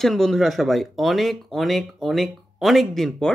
আছেন বন্ধুরা সবাই। অনেক অনেক অনেক অনেক দিন পর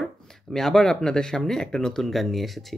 আমি আবার আপনাদের সামনে একটা নতুন গান নিয়ে এসেছি।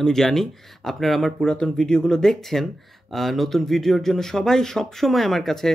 আমি জানি আপনারা আমার পুরাতন ভিডিওগুলো দেখছেন নতুন ভিডিওর জন্য সবাই সবসময় আমার কাছে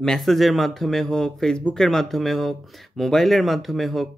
মেসেজের মাধ্যমে হোক ফেসবুকের মাধ্যমে হোক, মোবাইলের মাধ্যমে হোক,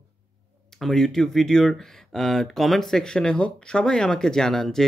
আমার ইউটিউব ভিডিওর কমেন্ট সেকশনে হোক, সবাই আমাকে জানান যে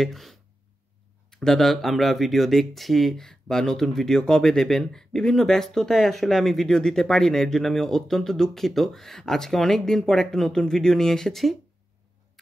দাদা, আমরা ভিডিও দেখছি বা নতুন ভিডিও কবে দেবেন? বিভিন্ন ব্যস্ততায় আসলে আমি ভিডিও দিতে পারি না, এর জন্য আমি অত্যন্ত দুঃখিত। আজকে অনেক দিন পর একটা নতুন ভিডিও নিয়ে এসেছি।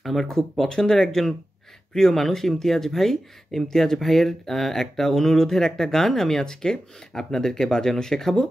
আমার খুব পছন্দের একজন প্রিয় মানুষ, ইমতিয়াজ ভাই। ইমতিয়াজ ভাইয়ের একটা অনুরোধের একটা গান আমি আজকে আপনাদেরকে বাজানো শেখাবো।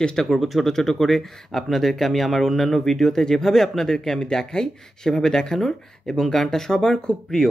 চেষ্টা করব ছোট ছোট করে আপনাদেরকে আমি আমার অন্যান্য ভিডিওতে যেভাবে আপনাদেরকে আমি দেখাই, সেভাবে দেখানোর। এবং গানটা সবার খুব প্রিয়।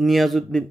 নিয়াজুদ্দিন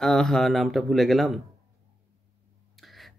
আহ, নামটা ভুলে গেলাম।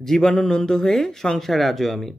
জীবাণুনন্দ হয়ে সংসারে আজও আমি।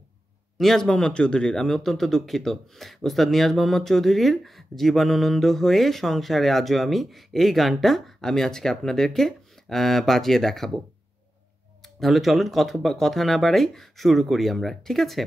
নিয়াজ মোহাম্মদ চৌধুরীর আমি অত্যন্ত দুঃখিত। ওস্তাদ নিয়াজ মোহাম্মদ চৌধুরীর জীবাণুনন্দ হয়ে সংসারে আজও আমি এই গানটা আমি আজকে আপনাদেরকে বাজিয়ে দেখাবো। তাহলে চলুন কথা কথা না বাড়াই শুরু করি আমরা, ঠিক আছে?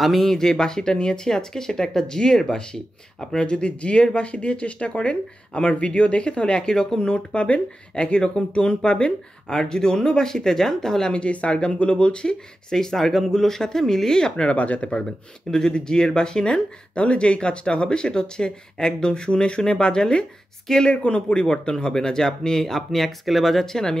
আমি যে বাঁশিটা নিয়েছি আজকে সেটা একটা জিয়ের বাঁশি। আপনারা যদি জিয়ের বাঁশি দিয়ে চেষ্টা করেন, আমার ভিডিও দেখে তাহলে একই রকম নোট পাবেন, একই রকম টোন পাবেন। আর যদি অন্য বাঁশিতে যান, তাহলে আমি যেই সারগামগুলো বলছি, সেই সারগামগুলোর সাথে মিলিয়েই আপনারা বাজাতে পারবেন। কিন্তু যদি জিয়ের বাঁশি নেন, তাহলে যেই কাজটা হবে সেটা হচ্ছে একদম শুনে শুনে বাজালে স্কেলের কোনো পরিবর্তন হবে না যে আপনি আপনি এক স্কেলে বাজাচ্ছেন, আমি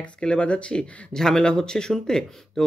এক স্কেলে বাজাচ্ছি, ঝামেলা হচ্ছে শুনতে। তো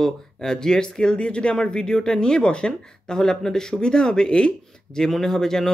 জিয়ার স্কেল দিয়ে যদি আমার ভিডিওটা নিয়ে বসেন, তাহলে আপনাদের সুবিধা হবে এই যে মনে হবে যেন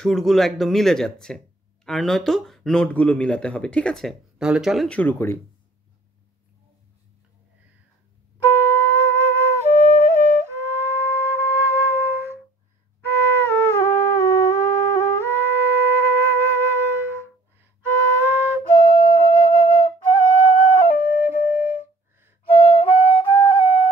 সুরগুলো একদম মিলে যাচ্ছে। আর নয়তো নোটগুলো মিলাতে হবে, ঠিক আছে? তাহলে চলেন শুরু করি।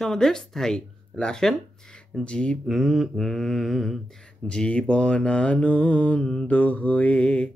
হচ্ছে আমাদের স্থায়ী। আসেন। জীবনানন্দ হয়ে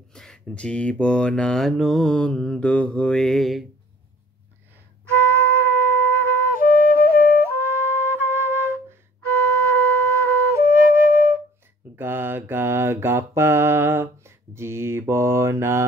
জীবনানন্দ হয়ে। গা গা গা পা জীবনা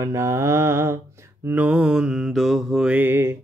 জীবনা নন্দ হয়ে।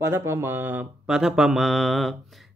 পাধা পামা পাধা পামা,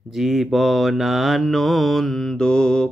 জীবনানন্দ।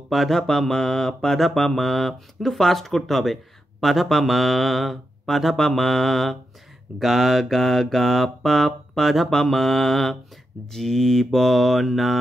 পাধা পামা পাধা পামা, কিন্তু ফাস্ট করতে হবে। পাধা পামা পাধা পামা, গা গা গা, পা, পাধা পামা জীবনা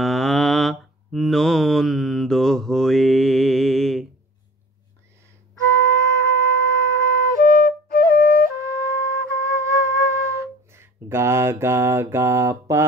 নন্দ হয়ে। গা গা গা, পা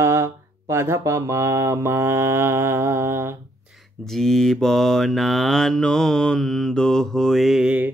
পাধা পা, মা জীবনানন্দ হয়ে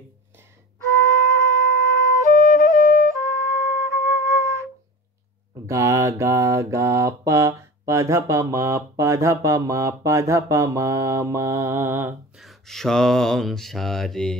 গা গা গা, পা পাধা পা, মা পাধা মা পাধা মা। সংসারে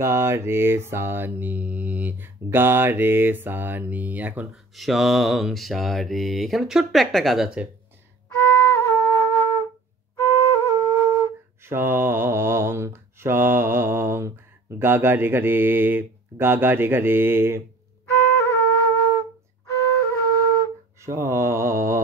গারে সানি গারে সানি, এখন সংসারে। এখানে ছোট্ট একটা কাজ আছে। সং সং গাগা রে, গা, রে গাগা রে, গা, রে। সং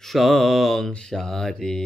সংসারে।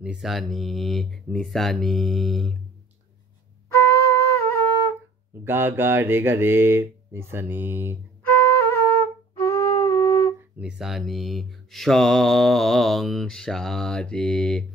নিসানি নিসানি গা গা, রে গা, রে নিসানি নিসানি সংসারে।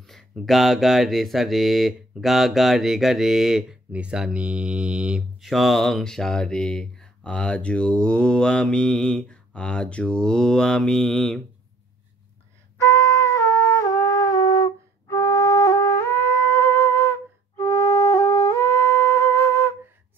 গা গা, রে, সা, রে, গা গা, রে গা, রে নিসানি সংসারে। আজও আমি আজও আমি।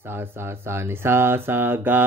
সা সা সা, নি, সা সা, গা।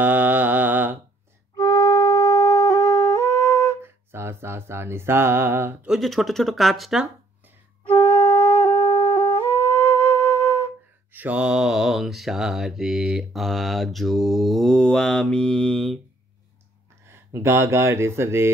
সা সা সা, নি, সা। ওই যে ছোট ছোট কাজটা। সংসারে আজো আমি গাগা রেস রে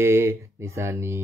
নিশানি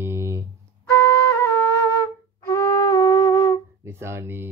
নিশানি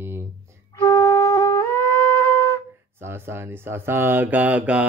সা সা নিশা সা গা গা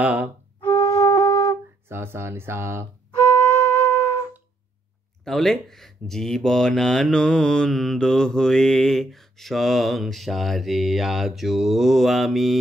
সা সা নিশা তাহলে জীবনানন্দ হয়ে সংসারে আজও আমি।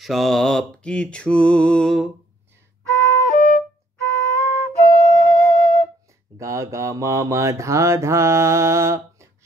সব কিছু গা গা মামা ধা ধা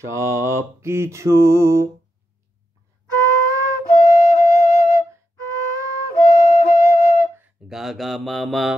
সব কিছু গাগা মামা।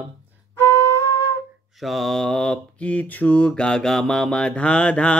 সব কিছু গাগা মামা ধা ধা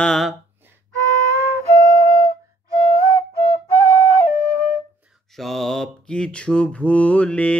সব কিছু ভুলে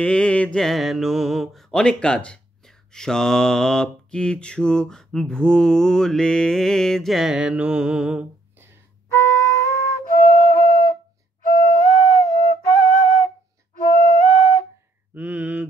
যেন অনেক কাজ। সব কিছু ভুলে যেন।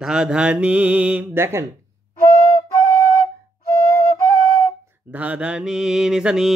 ধাধানি দেখেন। ধাধানি নিশানি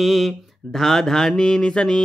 ধাধানি নিসানি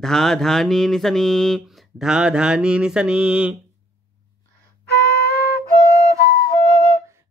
ধাধানি নিশানি ধাধানি নিসানি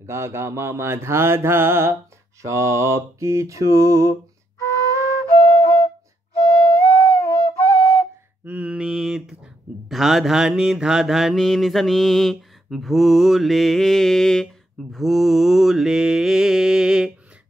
গা গা মামা ধা ধা সব কিছু নি ধাধানি নিশানি ভুলে ভুলে।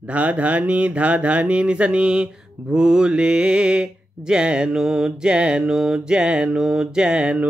ধাধানি ধাধানি নিশানি ভুলে। যেন যেন যেন যেন।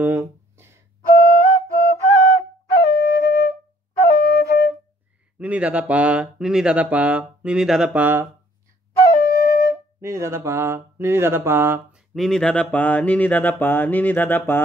নিনি দাদা পা নিনি দাদা পা নিনি দাদা পা নিনি দাদা পা নিনি দাদা পা নিনি দাদা পা নিনি দাদা পা নিনি দাদা পা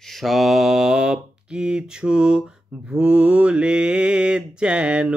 সব কিছু ভুলে যেন,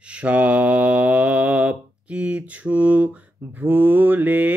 সব কিছু ভুলে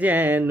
যেন।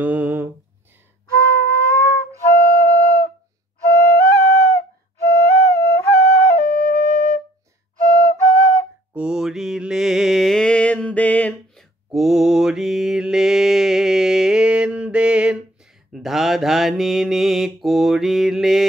ধাধানিনি করিলে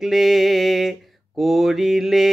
ক্লে করিলে।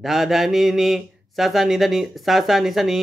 ধাধানিনি সাসা নিধানি সাসা নিসানি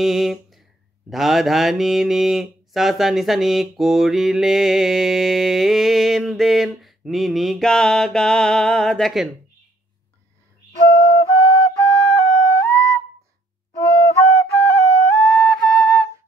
ধাধানিনি সাসা নিসানি করিলেন দেন নিনি গা গা দেখেন।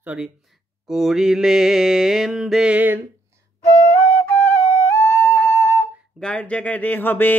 সরি, করিলেন দেন গায়ের জায়গায় রে হবে।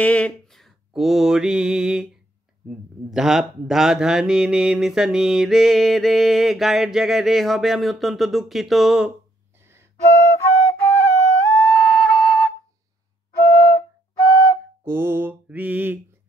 করি ধা ধা নি নি রে রে, গায়ের জায়গায় রে হবে, আমি অত্যন্ত দুঃখিত। করি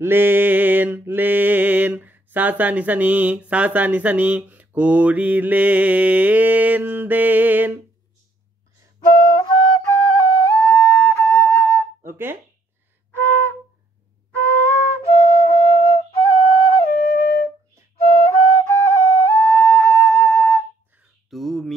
লেন লেন সা সা নিসানি সা সা নিসানি করিলেন, দেন।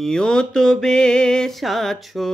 তুমিও তো বেশ আছো,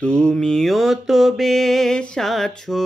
তুমিও তো বেশ আছো,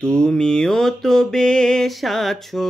তুমিও তো বেশ আছো।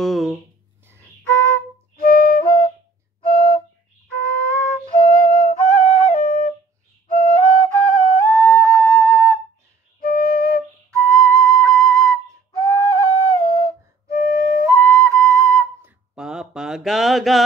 পাপা গাগা,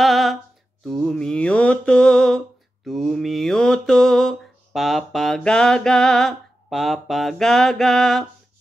তুমিও তো তো পাপা গাগা পাপা গাগা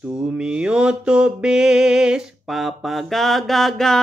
তুমিও তো বেশ পাপা গাগা গা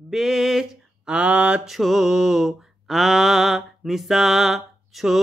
বেশ আছো আ নিসা ছো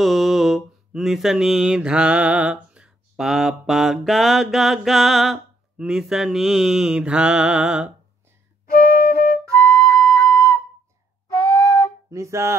নিসা নিধা পাপা গা গা গা নিসা নিসা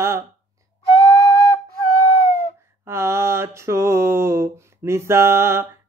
আছো, নিসা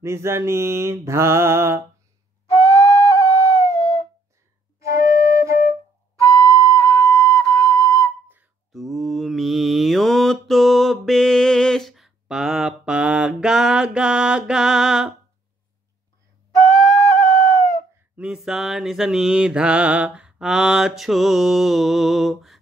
নিসা নিধা। তুমিও তো বেশ পাপা গা গা গা। নিসা নিসা নিধা আছো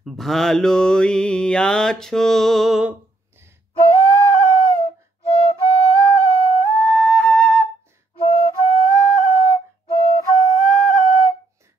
ভালোই আছো।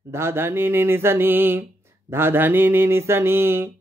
ধাধা নি নি নিসা নি ধাধা নি নি নিসা নি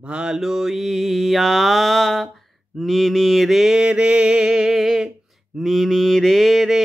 ভালোইয়া নিনি রে রে, নিনি রে রে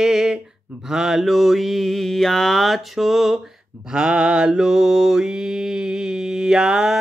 ভালোইয়াছো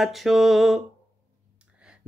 আছো।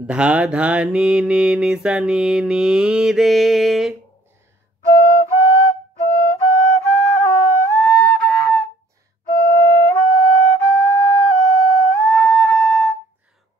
ধা ধা নি নি নি নি রে।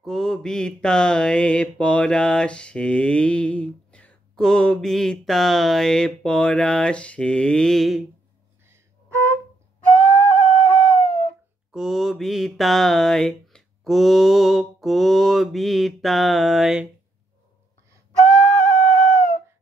কবিতায় পড়া সেই, কবিতায় পড়া সেই। কবিতায় কো কবিতায়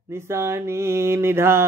নিশানি নিধা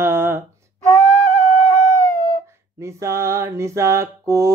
নিশা নিশা কো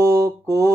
কো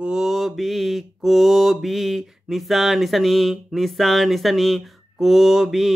কবি কবি নিশা নিশানি নিশা নিশানি কবি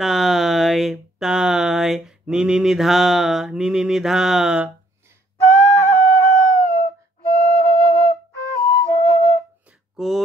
তাই তাই নিনি নিধা নিনি নিধা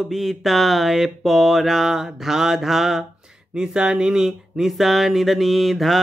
কবিতায় পরা ধা ধা নিশা নিনি নিশা নিদা নিধা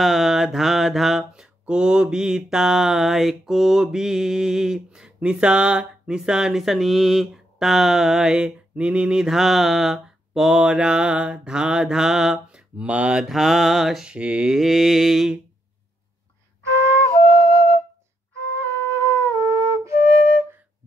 ধা ধা। কবিতায় কবি। নিশা নিশা নিশা নি তাই নিনি নিধা পরা ধা ধা মাধা সেই।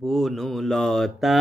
বনলতা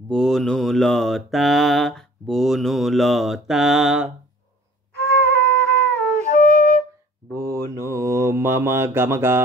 বনলতা বনলতা বনো মামা গামাগা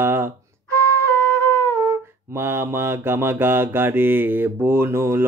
মামা গামা গা গা রে বোনো ল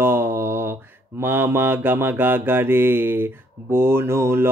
মামা গামা গা গা রে বোনো ল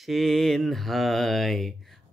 সেন হাই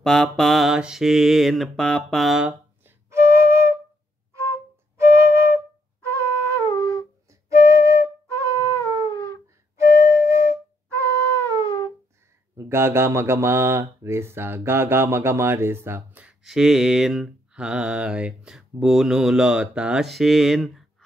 পাপা সেন পাপা। গাগা মাগামা রেসা, গাগা মাগামা রেসা, সেন হাই বনলতা সেন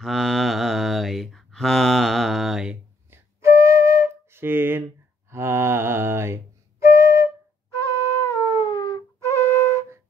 হাই হাই সেন হাই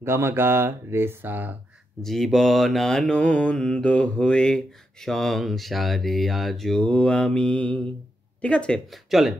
গামাগা রেসা জীবন আনন্দ হয়ে সংসারে আজও আমি। ঠিক আছে, চলেন।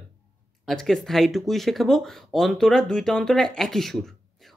আজকে স্থায়ীটুকুই শেখাবো, অন্তরা, দুইটা অন্তরা একই সুর।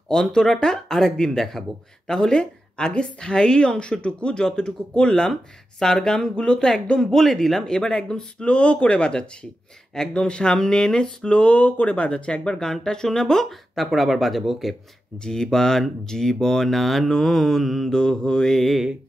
অন্তরাটা আর একদিন দেখাবো। তাহলে আগে স্থায়ী অংশটুকু যতটুকু করলাম, সারগামগুলো তো একদম বলে দিলাম, এবার একদম স্লো করে বাজাচ্ছি। একদম সামনে এনে স্লো করে বাজাচ্ছি। একবার গানটা শোনাবো, তারপর আবার বাজাবো, ওকে? জীবান, জীবনানন্দ হয়ে।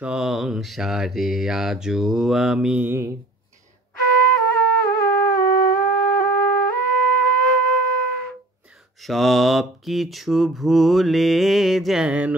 সংসারে আজও আমি সব কিছু ভুলে যেন।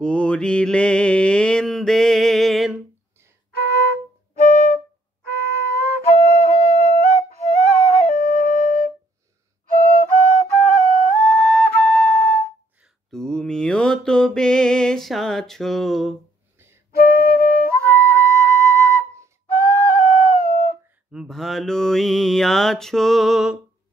করিলেন দেন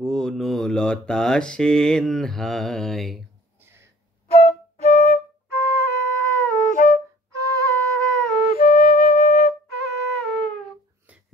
বনলতা সেন হায়।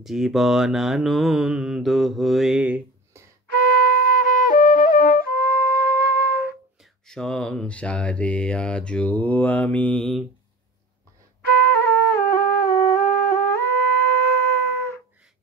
জীবন আনন্দ হয়ে সংসারে আজও আমি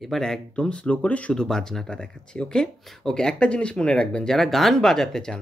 এবার একদম স্লো করে শুধু বাজনাটা দেখাচ্ছি ওকে ওকে একটা জিনিস মনে রাখবেন, যারা গান বাজাতে চান,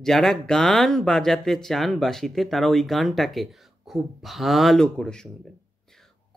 যারা গান বাজাতে চান বাসিতে তারা ওই গানটাকে খুব ভালো করে শুনবেন,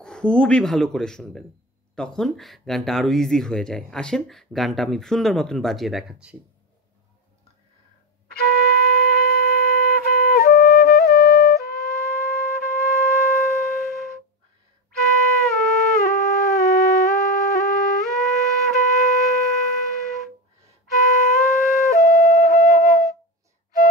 খুবই ভালো করে শুনবেন। তখন গানটা আরও ইজি হয়ে যায়। আসেন, গানটা আমি সুন্দর মতন বাজিয়ে দেখাচ্ছি।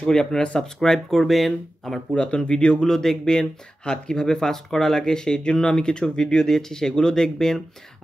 আশা করি আপনারা সাবস্ক্রাইব করবেন, আমার পুরাতন ভিডিওগুলো দেখবেন, হাত কীভাবে ফাস্ট করা লাগে সেই জন্য আমি কিছু ভিডিও দিয়েছি সেগুলো দেখবেন,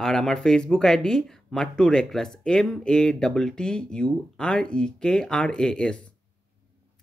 আর আমার ফেসবুক আইডি মাট্টু রেকলাস M A double T U R E K R A S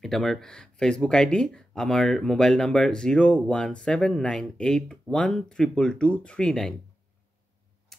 এটা আমার ফেসবুক আইডি আমার mobile number zero one seven nine eight one triple two three nine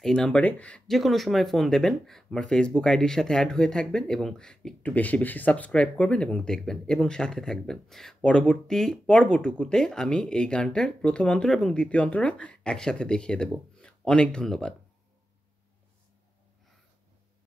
এই নাম্বারে যে কোনো সময় ফোন দেবেন, আমার ফেসবুক আইডির সাথে অ্যাড হয়ে থাকবেন এবং একটু বেশি বেশি সাবস্ক্রাইব করবেন এবং দেখবেন এবং সাথে থাকবেন। পরবর্তী, পর্বটুকুতে আমি এই গানটার প্রথম অন্তরা এবং দ্বিতীয় অন্তরা একসাথে দেখিয়ে দেব। অনেক ধন্যবাদ।